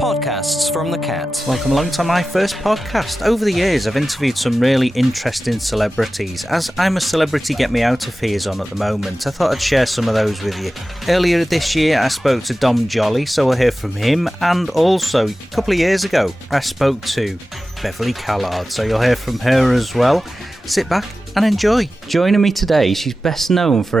Podcasts from the Cat. Welcome along to my first podcast. Over the years, I've interviewed some really interesting celebrities. As I'm a Celebrity Get Me Out of Here's on at the moment, I thought I'd share some of those with you. Earlier this year, I spoke to Dom Joly, so we'll hear from him. And also, a couple of years ago, I spoke to Beverley Callard, so you'll hear from her as well. Sit back and enjoy. Joining me today, she's best known for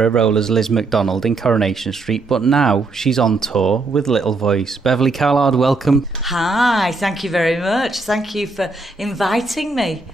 her role as Liz McDonald in Coronation Street, but now she's on tour with Little Voice. Beverley Callard, welcome. Hi, thank you very much. Thank you for inviting me.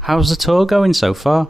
How's the tour going so far?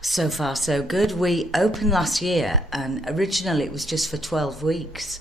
So far, so good. We opened last year, and originally it was just for 12 weeks.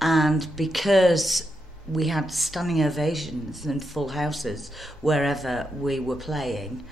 And because we had stunning ovations and full houses wherever we were playing,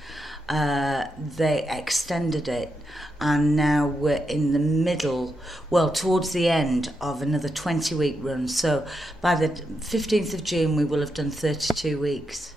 uh, they extended it, and now we're in the middle, well, towards the end of another 20 week run. So by the 15th of June, we will have done 32 weeks.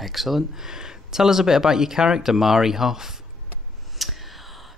Excellent. Tell us a bit about your character, Mari Hoff.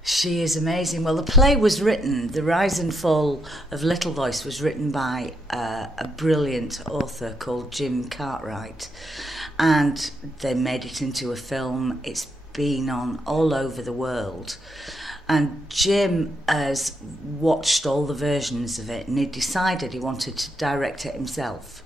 She is amazing. Well, the play was written, The Rise and Fall of Little Voice was written by uh, a brilliant author called Jim Cartwright. And they made it into a film. It's been on all over the world. And Jim has watched all the versions of it and he decided he wanted to direct it himself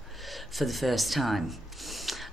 for the first time.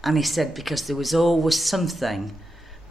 And he said because there was always something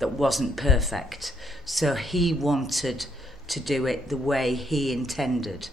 that wasn't perfect. So he wanted to do it the way he intended.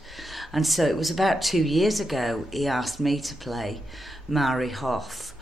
And so it was about two years ago he asked me to play Mari Hoff.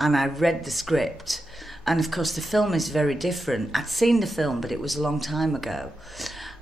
And I read the script. And of course, the film is very different. I'd seen the film, but it was a long time ago.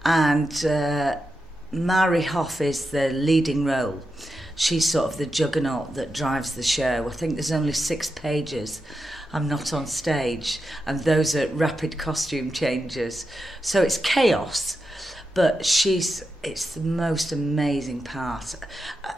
And uh, Mari Hoff is the leading role. She's sort of the juggernaut that drives the show. I think there's only six pages. I'm not on stage, and those are rapid costume changes. So it's chaos, but she's it's the most amazing part.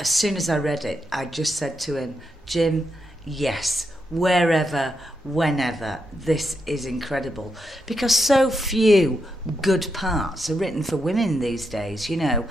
As soon as I read it, I just said to him, Jim, yes, wherever, whenever. This is incredible because so few good parts are written for women these days, you know.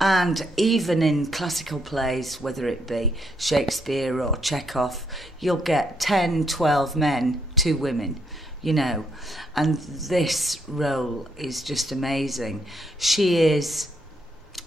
And even in classical plays, whether it be Shakespeare or Chekhov, you'll get 10, 12 men, two women, you know. And this role is just amazing. She is,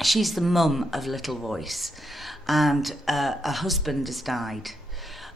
she's the mum of Little Voice, and uh, her husband has died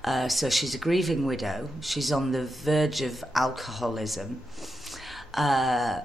uh, so she's a grieving widow. She's on the verge of alcoholism. Uh,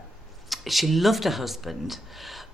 she loved her husband,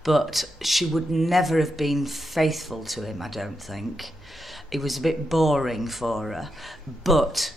but she would never have been faithful to him, I don't think. It was a bit boring for her, but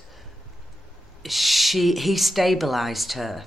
she he stabilized her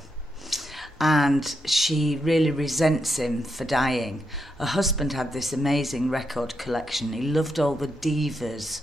and she really resents him for dying. Her husband had this amazing record collection. He loved all the divas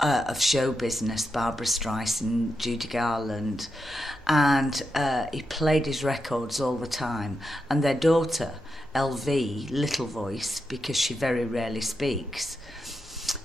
uh, of show business, Barbra Streisand, Judy Garland, and uh, he played his records all the time. And their daughter, LV, Little Voice, because she very rarely speaks,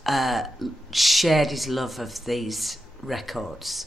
uh, shared his love of these records.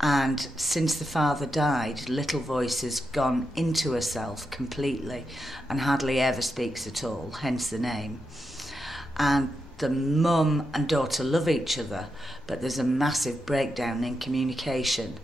And since the father died, Little Voice has gone into herself completely and hardly ever speaks at all, hence the name. And the mum and daughter love each other, but there's a massive breakdown in communication.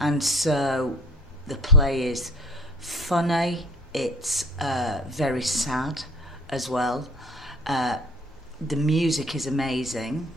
And so the play is funny, it's uh, very sad as well. Uh, the music is amazing.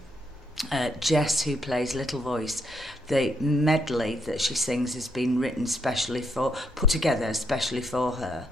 Uh, Jess, who plays Little Voice, the medley that she sings has been written specially for, put together especially for her.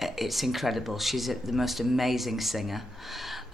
Uh, it's incredible. She's a, the most amazing singer.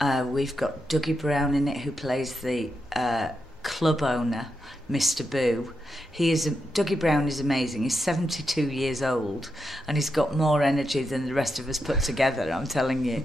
Uh, we've got Dougie Brown in it, who plays the uh, club owner, Mr. Boo. He is Dougie Brown is amazing. He's 72 years old, and he's got more energy than the rest of us put together. I'm telling you.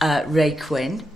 Uh, Ray Quinn,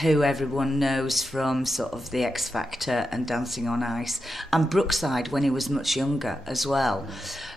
who everyone knows from sort of the X Factor and Dancing on Ice, and Brookside when he was much younger as well.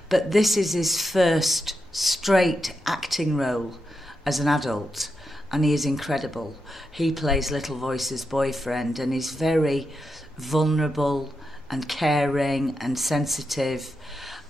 But this is his first straight acting role as an adult and he is incredible. He plays Little Voice's boyfriend and he's very vulnerable and caring and sensitive,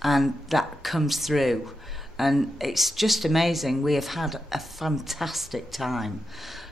and that comes through. And it's just amazing. We have had a fantastic time.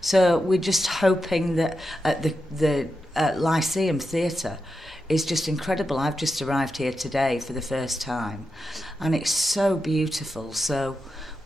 So we're just hoping that at the, the uh, Lyceum Theatre is just incredible. I've just arrived here today for the first time, and it's so beautiful. So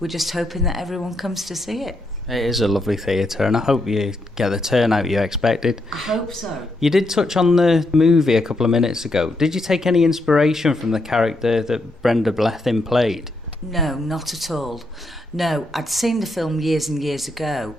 we're just hoping that everyone comes to see it. It is a lovely theatre, and I hope you get the turnout you expected. I hope so. You did touch on the movie a couple of minutes ago. Did you take any inspiration from the character that Brenda Blethyn played? No, not at all. No, I'd seen the film years and years ago,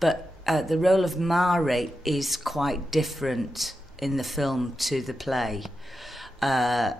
but uh, the role of Mari is quite different in the film to the play. Uh,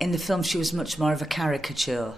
in the film, she was much more of a caricature.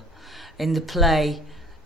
In the play,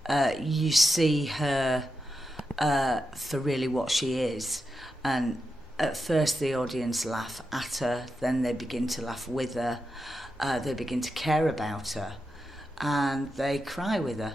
uh, you see her uh, for really what she is. And at first, the audience laugh at her, then they begin to laugh with her, uh, they begin to care about her, and they cry with her.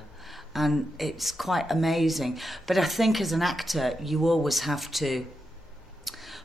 And it's quite amazing. But I think as an actor, you always have to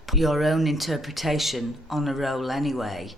put your own interpretation on a role anyway.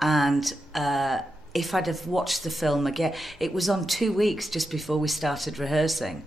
And uh, if I'd have watched the film again, it was on two weeks just before we started rehearsing.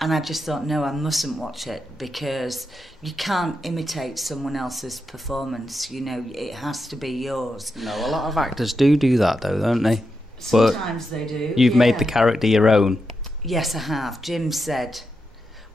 And I just thought, no, I mustn't watch it because you can't imitate someone else's performance. You know, it has to be yours. No, a lot of actors do do that, though, don't they? Sometimes but they do. You've yeah. made the character your own. Yes, I have. Jim said,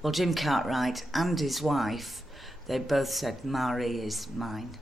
well, Jim Cartwright and his wife, they both said, Mari is mine.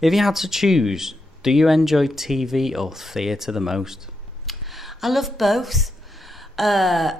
If you had to choose do you enjoy TV or theatre the most? I love both. Uh,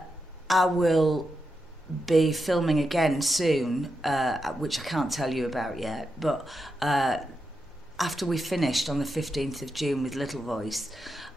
I will be filming again soon, uh, which I can't tell you about yet. But uh, after we finished on the 15th of June with Little Voice,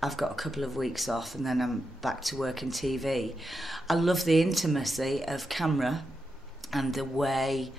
I've got a couple of weeks off and then I'm back to work in TV. I love the intimacy of camera and the way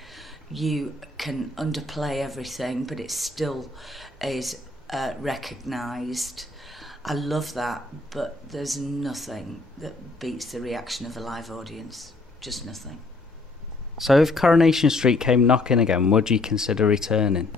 you can underplay everything, but it still is uh, recognised. I love that, but there's nothing that beats the reaction of a live audience. Just nothing. So, if Coronation Street came knocking again, would you consider returning?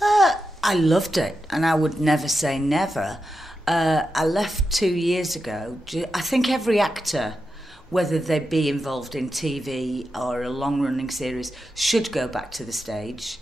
Uh, I loved it, and I would never say never. Uh, I left two years ago. I think every actor, whether they be involved in TV or a long running series, should go back to the stage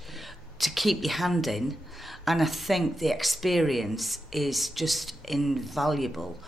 to keep your hand in and I think the experience is just invaluable.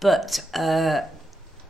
But uh,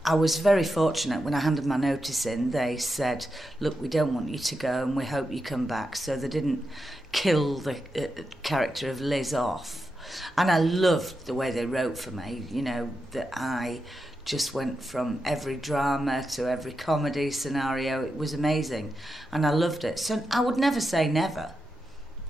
I was very fortunate when I handed my notice in. They said, "Look, we don't want you to go, and we hope you come back." So they didn't kill the uh, character of Liz off, and I loved the way they wrote for me. You know that I just went from every drama to every comedy scenario. It was amazing, and I loved it. So I would never say never.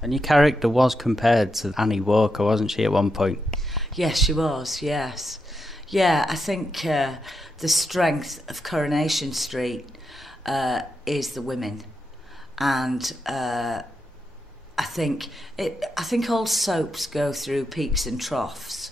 And your character was compared to Annie Walker, wasn't she, at one point? Yes, she was, yes. Yeah, I think uh, the strength of Coronation Street uh, is the women. And uh, I think it, I think all soaps go through peaks and troughs,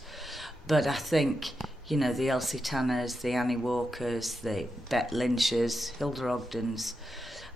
but I think you know the Elsie Tanners, the Annie Walkers, the Bet Lynches, Hilda Ogdens,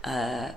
uh,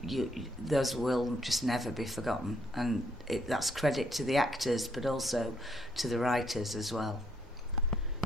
you, those will just never be forgotten. And it, that's credit to the actors, but also to the writers as well.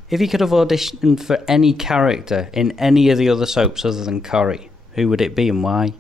If you could have auditioned for any character in any of the other soaps other than Corrie, who would it be and why?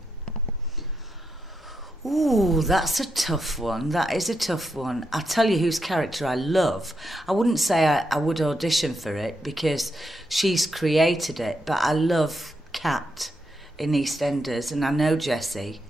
Ooh, that's a tough one. That is a tough one. I'll tell you whose character I love. I wouldn't say I, I would audition for it because she's created it, but I love Kat in EastEnders, and I know Jessie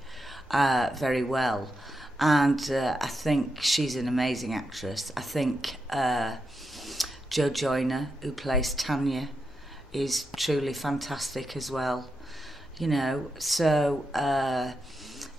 uh, very well. And uh, I think she's an amazing actress. I think uh, Jo Joyner, who plays Tanya, is truly fantastic as well. You know, so uh,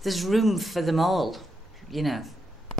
there's room for them all, you know.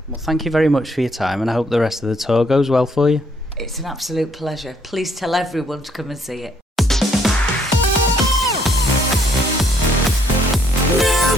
Well, thank you very much for your time, and I hope the rest of the tour goes well for you. It's an absolute pleasure. Please tell everyone to come and see it.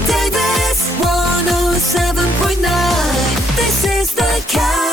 Davis, 107.9. This is the cat.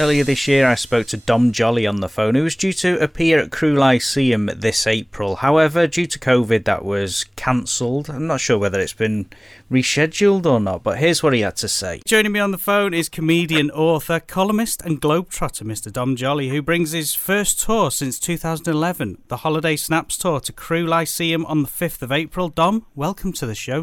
Earlier this year, I spoke to Dom Joly on the phone, who was due to appear at Crewe Lyceum this April. However, due to COVID, that was cancelled. I'm not sure whether it's been rescheduled or not, but here's what he had to say. Joining me on the phone is comedian, author, columnist, and globetrotter Mr. Dom Joly, who brings his first tour since 2011, the Holiday Snaps Tour, to Crewe Lyceum on the 5th of April. Dom, welcome to the show,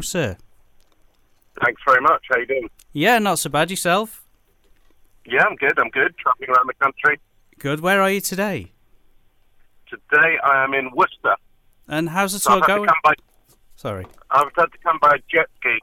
sir. Thanks very much. How you doing? Yeah, not so bad yourself. Yeah, I'm good. I'm good. Traveling around the country. Good. Where are you today? Today I am in Worcester. And how's the tour to going? come by. Sorry. I've had to come by jet ski.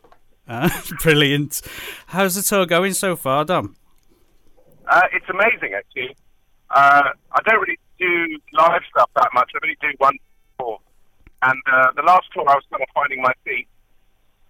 Uh, brilliant. How's the tour going so far, Dom? Uh, it's amazing, actually. Uh, I don't really do live stuff that much. I really do one tour. And uh, the last tour, I was kind of finding my feet.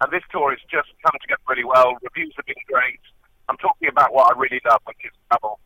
And this tour has just come together really well. Reviews have been great. I'm talking about what I really love, which is travel.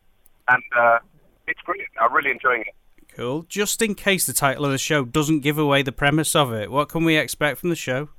And uh, it's brilliant. I'm really enjoying it. Cool. Just in case the title of the show doesn't give away the premise of it, what can we expect from the show?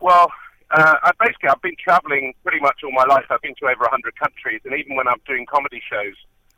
Well, uh, I basically, I've been traveling pretty much all my life. I've been to over 100 countries, and even when I'm doing comedy shows,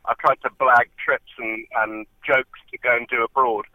I've tried to blag trips and, and jokes to go and do abroad.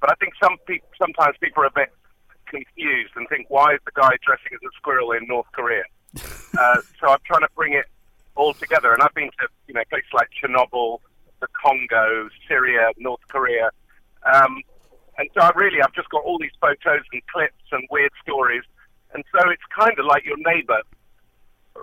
But I think some people, sometimes people are a bit confused and think, why is the guy dressing as a squirrel in North Korea? Uh, so I'm trying to bring it all together, and I've been to you know places like Chernobyl, the Congo, Syria, North Korea. Um, and so I really, I've just got all these photos and clips and weird stories. And so it's kind of like your neighbour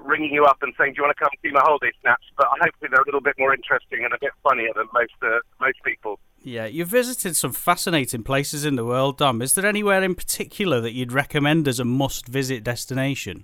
ringing you up and saying, "Do you want to come see my holiday snaps?" But hopefully they're a little bit more interesting and a bit funnier than most uh, most people. Yeah, you've visited some fascinating places in the world, Dom. Is there anywhere in particular that you'd recommend as a must-visit destination?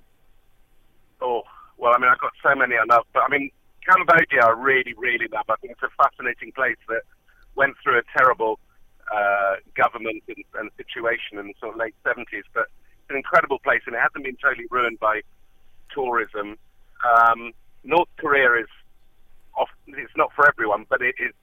Well, I mean, I've got so many I love, but I mean, Cambodia I really, really love. I think it's a fascinating place that went through a terrible uh, government and, and situation in the sort of late 70s, but it's an incredible place and it hasn't been totally ruined by tourism. Um, North Korea is off, it's not for everyone, but it is,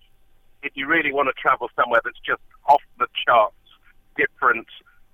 if you really want to travel somewhere that's just off the charts, different,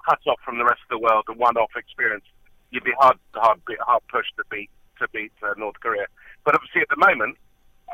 cut off from the rest of the world, a one-off experience, you'd be hard, hard, hard pushed to beat to beat uh, North Korea. But obviously, at the moment,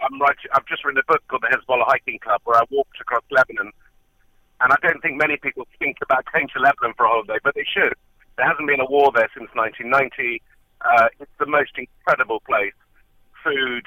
I'm right. I've just written a book called The Hezbollah Hiking Club, where I walked across Lebanon, and I don't think many people think about going to Lebanon for a holiday, but they should. There hasn't been a war there since 1990. Uh, it's the most incredible place. Food,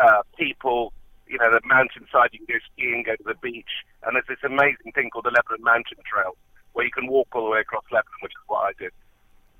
uh, people, you know, the mountainside. You can go skiing, go to the beach, and there's this amazing thing called the Lebanon Mountain Trail, where you can walk all the way across Lebanon, which is what I did.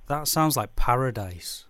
That sounds like paradise.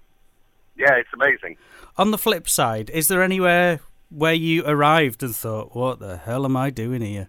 Yeah, it's amazing. On the flip side, is there anywhere where you arrived and thought, "What the hell am I doing here"?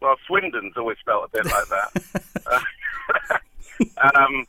Well, Swindon's always felt a bit like that. uh, um,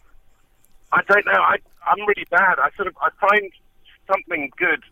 I don't know. I, I'm really bad. I sort of I find something good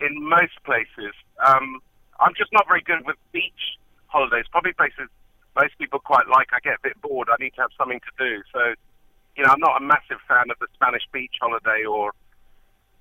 in most places. Um, I'm just not very good with beach holidays. Probably places most people quite like. I get a bit bored. I need to have something to do. So, you know, I'm not a massive fan of the Spanish beach holiday, or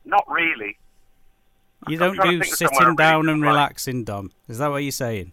not really. You don't do think of somewhere I sitting really down and like. relaxing, Dom. Is that what you're saying?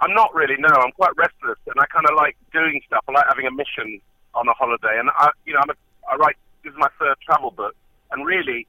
I'm not really. No, I'm quite restless, and I kind of like doing stuff. I like having a mission on a holiday, and I, you know, I'm a, I write. This is my third travel book, and really,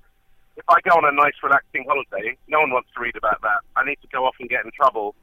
if I go on a nice, relaxing holiday, no one wants to read about that. I need to go off and get in trouble,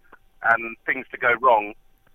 and things to go wrong,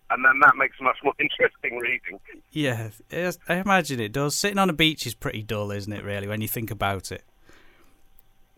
and then that makes much more interesting reading. Yeah, yes, I imagine it does. Sitting on a beach is pretty dull, isn't it? Really, when you think about it.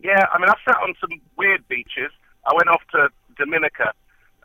Yeah, I mean, I've sat on some weird beaches. I went off to Dominica,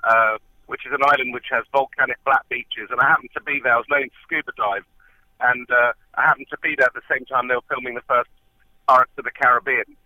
uh, which is an island which has volcanic black beaches, and I happened to be there. I was learning to scuba dive, and uh, I happened to be there at the same time they were filming the first Pirates of the Caribbean.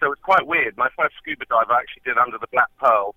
So it's quite weird. My first scuba dive I actually did under the Black Pearl,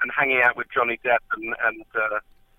and hanging out with Johnny Depp and, and uh,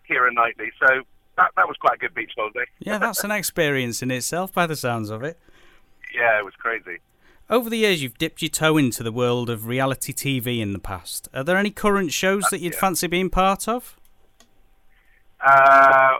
Keira Knightley. So that that was quite a good beach holiday. Yeah, that's an experience in itself, by the sounds of it. Yeah, it was crazy. Over the years, you've dipped your toe into the world of reality TV in the past. Are there any current shows that you'd yeah. fancy being part of? Uh,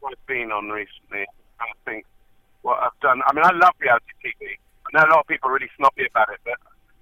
what I've been on recently, I think what I've done. I mean, I love reality TV. I know a lot of people are really snobby about it, but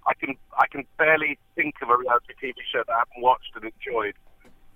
I can I can barely think of a reality TV show that I haven't watched and enjoyed.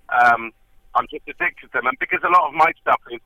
Um, I'm just addicted to them, and because a lot of my stuff is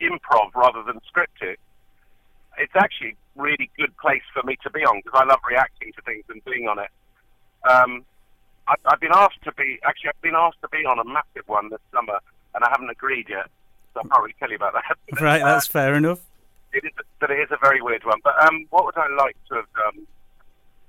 improv rather than scripted, it's actually a really good place for me to be on because I love reacting to things and being on it. Um, I've, I've been asked to be actually I've been asked to be on a massive one this summer, and I haven't agreed yet. So I can't really tell you about that. Right, that's fair enough. it is, but it is a very weird one. But um, what would I like to have done?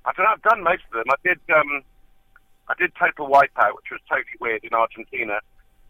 I don't know. I've done most of them. I did. Um, I did Total Wipeout, which was totally weird in Argentina,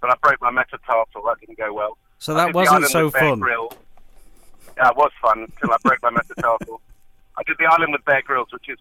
but I broke my metatarsal. That didn't go well. So that wasn't so fun. Grylls. Yeah, it was fun until I broke my metatarsal. I did the island with Bear Grylls, which is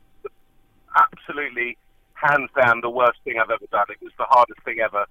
absolutely, hands down, the worst thing I've ever done. It was the hardest thing ever,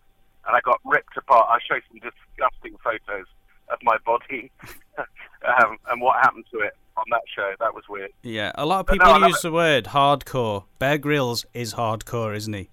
and I got ripped apart. I showed some disgusting photos of my body um, and what happened to it on that show. That was weird. Yeah, a lot of people no, use the word hardcore. Bear Grylls is hardcore, isn't he?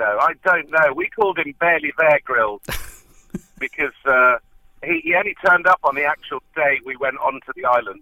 Though? I don't know. We called him Barely Bear Grylls because uh, he, he only turned up on the actual day we went onto the island.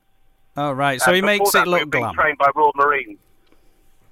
Oh right, so Uh, he makes that, it look glam. trained by Royal Marines,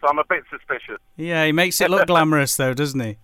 so I'm a bit suspicious. Yeah, he makes it look glamorous though, doesn't he?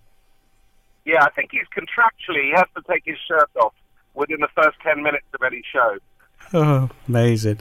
Yeah, I think he's contractually he has to take his shirt off within the first ten minutes of any show. Oh, amazing.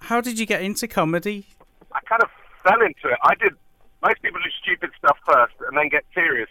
How did you get into comedy? I kind of fell into it. I did. Most people do stupid stuff first and then get serious.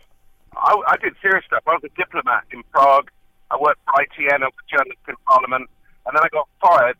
I, I did serious stuff. I was a diplomat in Prague. I worked for ITN. I was a journalist in Parliament, and then I got fired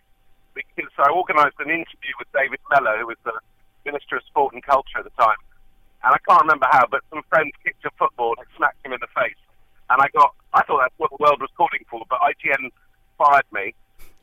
because I organised an interview with David Mellor, who was the Minister of Sport and Culture at the time. And I can't remember how, but some friends kicked a football and smacked him in the face. And I got, I thought that's what the world was calling for, but ITN fired me.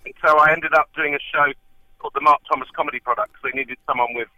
And so I ended up doing a show called the Mark Thomas Comedy Product because they needed someone with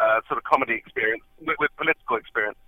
uh, sort of comedy experience, with, with political experience.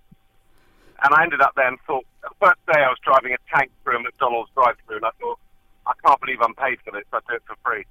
And I ended up there and thought, the first day I was driving a tank through a McDonald's drive-through, and I thought, I can't believe I'm paid for this. I do it for free.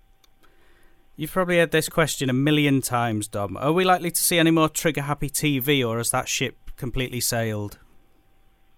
You've probably had this question a million times, Dom. Are we likely to see any more Trigger Happy TV, or has that ship completely sailed?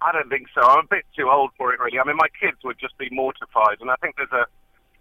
I don't think so. I'm a bit too old for it, really. I mean, my kids would just be mortified, and I think there's a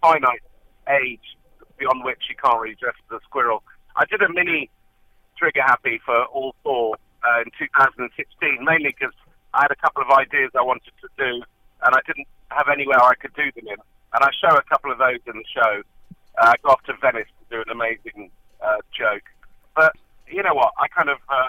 finite age beyond which you can't really dress as a squirrel. I did a mini trigger happy for all four uh, in 2016, mainly because I had a couple of ideas I wanted to do, and I didn't have anywhere I could do them in. And I show a couple of those in the show. Uh, I go off to Venice to do an amazing uh, joke. But you know what? I kind of, uh,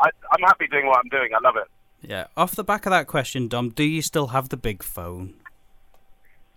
I, I'm happy doing what I'm doing. I love it. Yeah. Off the back of that question, Dom, do you still have the big phone?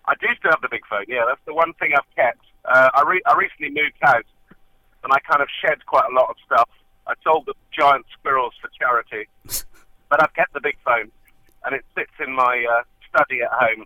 I do still have the big phone. Yeah, that's the one thing I've kept. Uh, I, re- I recently moved house, and I kind of shed quite a lot of stuff. I sold the giant squirrels for charity, but I've kept the big phone, and it sits in my uh, study at home,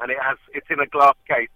and it has it's in a glass case,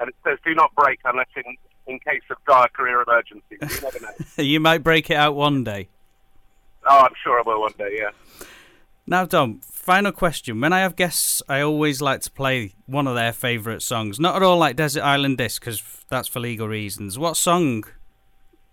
and it says "Do not break unless in in case of dire career emergency." You never know. you might break it out one day. oh, I'm sure I will one day. Yeah. Now, Dom, final question. When I have guests, I always like to play one of their favourite songs. Not at all like Desert Island Disc, because that's for legal reasons. What song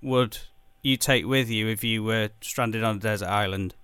would you take with you if you were stranded on a desert island?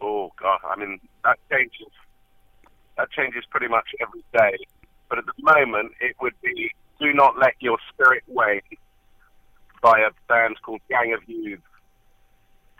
Oh God, I mean that changes. That changes pretty much every day. But at the moment, it would be "Do Not Let Your Spirit Wane" by a band called Gang of Youths.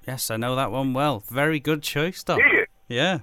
Yes, I know that one well. Very good choice, Dom. Do you? Yeah.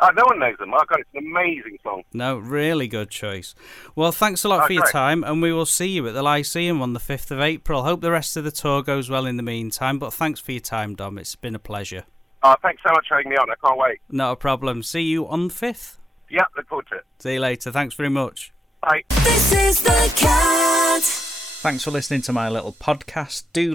Uh, no one knows them. Oh God, it's an amazing song. No, really good choice. Well, thanks a lot Oh, for your time, and we will see you at the Lyceum on the 5th of April. Hope the rest of the tour goes well in the meantime, but thanks for your time, Dom. It's been a pleasure. Uh, thanks so much for having me on. I can't wait. Not a problem. See you on the 5th. Yeah, look forward to it. See you later. Thanks very much. Bye. This is the cat. Thanks for listening to my little podcast. Do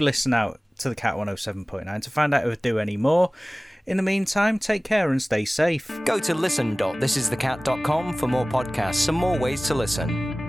listen out to the Cat 107.9 to find out if I do any more. In the meantime, take care and stay safe. Go to listen.thisisthecat.com for more podcasts and more ways to listen.